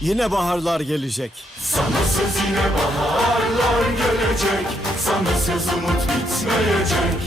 yine baharlar gelecek. Sana söz yine baharlar gelecek Sana söz umut bitmeyecek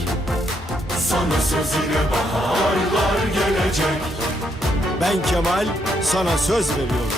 Sana söz yine baharlar gelecek Ben Kemal sana söz veriyorum.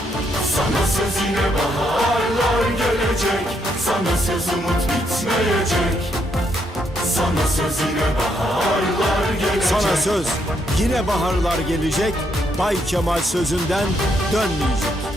Sana söz yine baharlar gelecek Sana söz umut bitmeyecek Sana söz yine baharlar gelecek Sana söz yine baharlar gelecek. Bay Kemal sözünden dönmeyecek.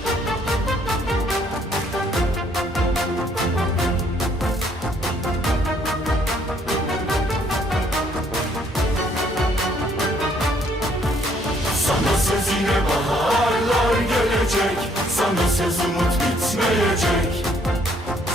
Yine baharlar gelecek Sana söz umut bitmeyecek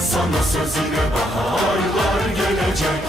Sana söz yine baharlar gelecek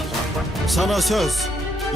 Sana söz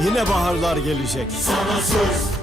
yine baharlar gelecek. Sana söz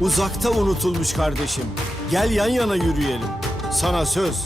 Uzakta unutulmuş kardeşim. Gel yan yana yürüyelim. Sana söz.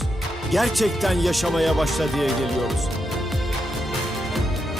Gerçekten yaşamaya başla diye geliyoruz.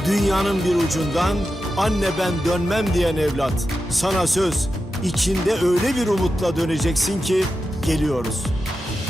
Dünyanın bir ucundan anne ben dönmem diyen evlat. Sana söz. İçinde öyle bir umutla döneceksin ki geliyoruz.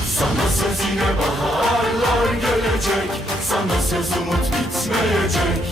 Sana söz yine baharlar gelecek. Sana söz umut bitmeyecek.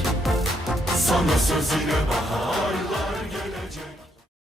Sana söz yine baharlar gelecek